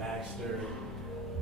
Baxter.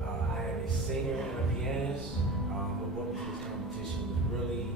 Uh, I am a singer and a pianist. Um, but what was this competition was really,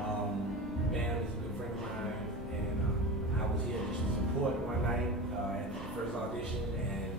um, Bam is a good friend of mine, and um, I was here just to support one night uh, at the first audition, and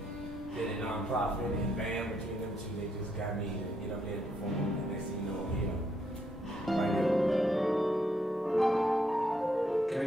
did a nonprofit, and Bam, between them two, they just got me to get up there and perform, and next thing you know, I'm here. Right now.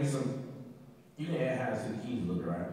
Some? You can add highs to the keys a little bit, right?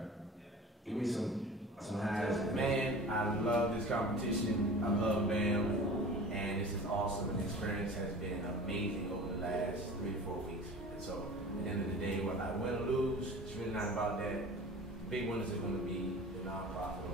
Give me some some highs. Man, I this competition. I love BAM, and this is awesome. The experience has been amazing over the last three to four weeks. And so, at the end of the day, whether I win or lose, it's really not about that. The Big winners are going to be the nonprofit